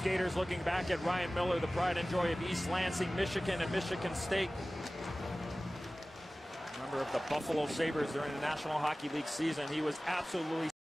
skaters looking back at Ryan Miller, the pride and joy of East Lansing, Michigan, and Michigan State. Member of the Buffalo Sabres during the National Hockey League season. He was absolutely